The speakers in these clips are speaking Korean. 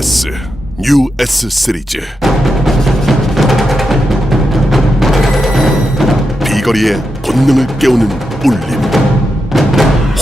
S 뉴 S 시리즈. 비거리의 본능을 깨우는 울림.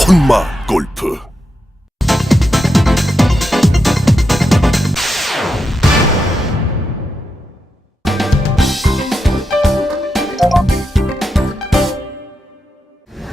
혼마 골프.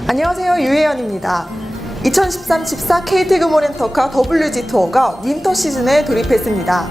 안녕하세요. 유혜연입니다. 2013-14 KTG 모렌터카 WG 투어가 윈터 시즌에 돌입했습니다.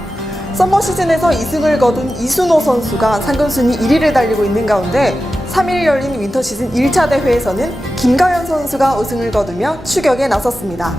서머 시즌에서 2승을 거둔 이순호 선수가 상금 순위 1위를 달리고 있는 가운데 3일 열린 윈터 시즌 1차 대회에서는 김가연 선수가 우승을 거두며 추격에 나섰습니다.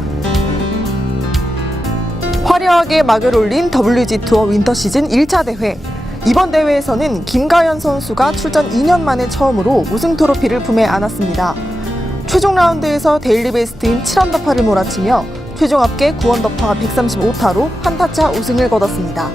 화려하게 막을 올린 WG 투어 윈터 시즌 1차 대회. 이번 대회에서는 김가연 선수가 출전 2년 만에 처음으로 우승 트로피를 품에 안았습니다. 최종 라운드에서 데일리 베스트인 7언더파를 몰아치며 최종 합계 9언더파 135타로 한타차 우승을 거뒀습니다.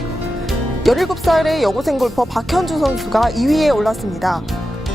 17살의 여고생 골퍼 박현주 선수가 2위에 올랐습니다.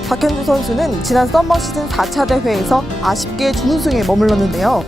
박현주 선수는 지난 썸머 시즌 4차 대회에서 아쉽게 준우승에 머물렀는데요.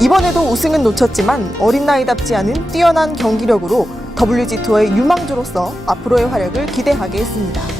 이번에도 우승은 놓쳤지만 어린 나이답지 않은 뛰어난 경기력으로 WG 투어의 유망주로서 앞으로의 활약을 기대하게 했습니다.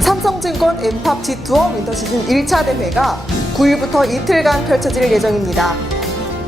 삼성증권 엠팝 G투어 윈터 시즌 1차 대회가 9일부터 이틀간 펼쳐질 예정입니다.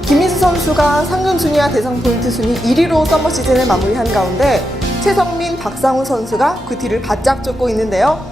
김민수 선수가 상금 순위와 대상 포인트 순위 1위로 서머 시즌을 마무리한 가운데 최성민, 박상우 선수가 그 뒤를 바짝 쫓고 있는데요.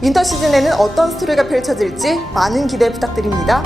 윈터 시즌에는 어떤 스토리가 펼쳐질지 많은 기대 부탁드립니다.